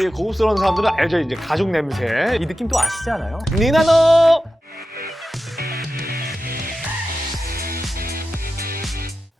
이 고급스러운 사람들은 알죠 이제 가죽 냄새 이 느낌 또 아시지 않아요? 니나노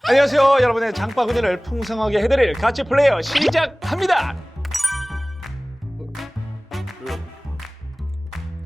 안녕하세요 여러분의 장바구니를 풍성하게 해드릴 가치 플레이어 시작합니다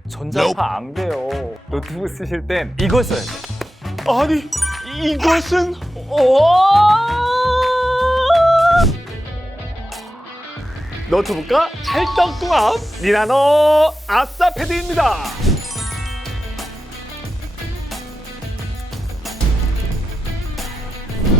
전자파 안 돼요. 노트북 쓰실 땐 이걸 써야 돼요. 아니 이것은 어? 노트북과 찰떡궁합 니나노 아싸 패드입니다.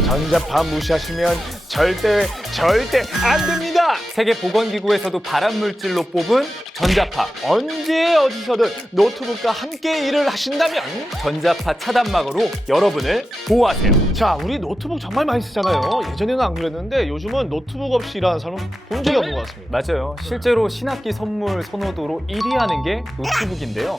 전자파 무시하시면 절대 절대 안 됩니다 세계 보건기구에서도 발암 물질로 뽑은 전자파. 언제 어디서든 노트북과 함께 일을 하신다면 전자파 차단막으로 여러분을 보호하세요. 자 우리 노트북 정말 많이 쓰잖아요 예전에는 안 그랬는데 요즘은 노트북 없이 일하는 사람은 본 적이 없는 것 같습니다 맞아요. 실제로 신학기 선물 선호도로 1위 하는 게 노트북인데요.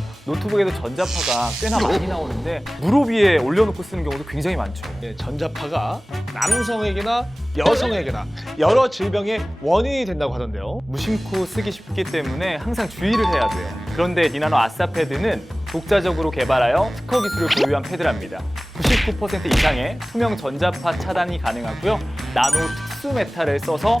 노트북에도 전자파가 꽤나 많이 나오는데 무릎 위에 올려놓고 쓰는 경우도 굉장히 많죠. 예, 전자파가 남성에게나 여성에게나 여러 질병의 원인이 된다고 하던데요 무심코 쓰기 쉽기 때문에 항상 주의를 해야 돼요. 그런데 니나노 아싸 패드는 독자적으로 개발하여 특허 기술을 보유한 패드랍니다. 99% 이상의 투명 전자파 차단이 가능하고요. 나노 특수 메탈을 써서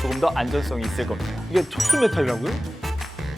조금 더 안전성이 있을 겁니다. 이게 특수 메탈이라고요?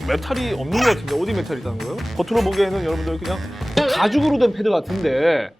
메탈이 없는 것 같은데 어디 메탈이 있다는 거예요? 겉으로 보기에는 여러분들 그냥 가죽으로 된 패드 같은데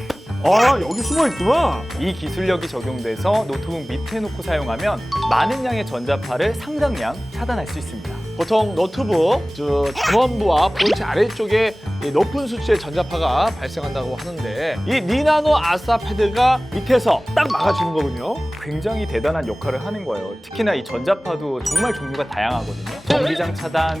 아 여기 숨어 있구나 이 기술력이 적용돼서 노트북 밑에 놓고 사용하면 많은 양의 전자파를 상당량 차단할 수 있습니다. 보통 노트북 저 전원부와 본체 아래쪽에 이 높은 수치의 전자파가 발생한다고 하는데 이 니나노 아싸 패드가 밑에서 딱 막아주는 거군요. 굉장히 대단한 역할을 하는 거예요. 특히나 이 전자파도 정말 종류가 다양하거든요. 전기장 차단,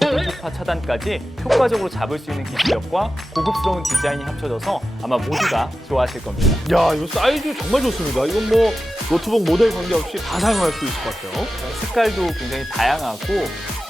전자파 차단까지 효과적으로 잡을 수 있는 기술력과 고급스러운 디자인이 합쳐져서 아마 모두가 좋아하실 겁니다. 야 이거 사이즈 정말 좋습니다. 이건 뭐 노트북 모델 관계없이 다 사용할 수 있을 것 같아요. 색깔도 굉장히 다양하고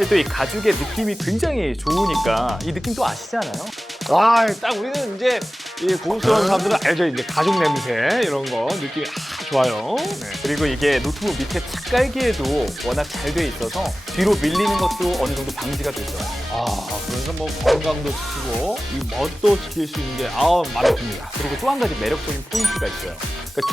또 이 가죽의 느낌이 굉장히 좋으니까 이 느낌 또 아시지 않아요? 아, 딱 우리는 이제 이 고급스러운 사람들은 알죠. 이제 가죽 냄새 이런 거 느낌이 아 좋아요. 네. 그리고 이게 노트북 밑에 착 깔기에도 워낙 잘 돼 있어서 뒤로 밀리는 것도 어느 정도 방지가 되죠. 아, 그래서 뭐 건강도 지키고 이 멋도 지킬 수 있는 게 아, 마음에 듭니다. 그리고 또 한 가지 매력적인 포인트가 있어요. 그러니까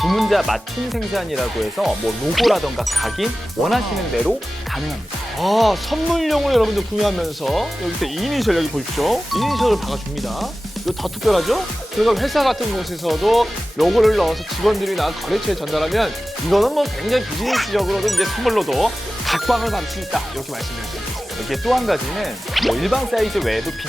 주문자 맞춤 생산이라고 해서 뭐 로고라던가 각인 원하시는 대로 가능합니다. 아, 선물용으로 여러분들 구매하면서 여기 또 이니셜 여기 보십시오. 이니셜을 박아줍니다. 이거 더 특별하죠? 그러니까 회사 같은 곳에서도 로고를 넣어서 직원들이나 거래처에 전달하면 이거는 뭐 굉장히 비즈니스적으로도 이제 선물로도 각광을 수 있다. 이렇게 말씀드릴 수 있습니다. 이게 또 한 가지는 뭐 일반 사이즈 외에도 빅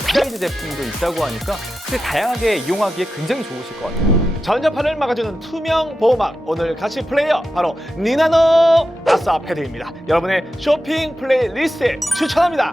사이즈 제품도 있다고 하니까 근데 다양하게 이용하기에 굉장히 좋으실 것 같아요. 전자파를 막아주는 투명 보호막 오늘 같이 플레이어 바로 니나노 아싸 패드입니다 여러분의 쇼핑 플레이리스트에 추천합니다